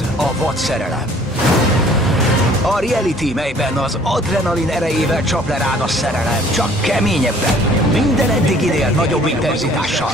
megszokott szerelem. A reality, melyben az adrenalin erejével csap le rád a szerelem, csak keményebben, minden eddiginél nagyobb intenzitással.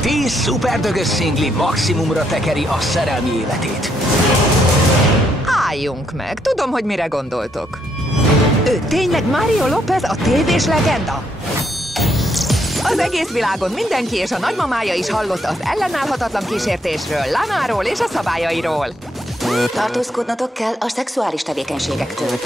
Tíz szuperdögös szingli maximumra tekeri a szerelmi életét. Álljunk meg, tudom, hogy mire gondoltok. Ő tényleg Mario López, a tévés legenda? Az egész világon mindenki és a nagymamája is hallott az ellenállhatatlan kísértésről, Lanáról és a szabályairól. Tartózkodnotok kell a szexuális tevékenységektől.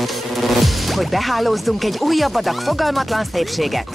Hogy behálózzunk egy újabb adag fogalmatlan szépséget.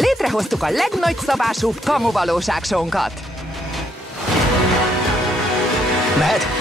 Létrehoztuk a legnagy szabásúbb kamu valóságsónkat. Mehet?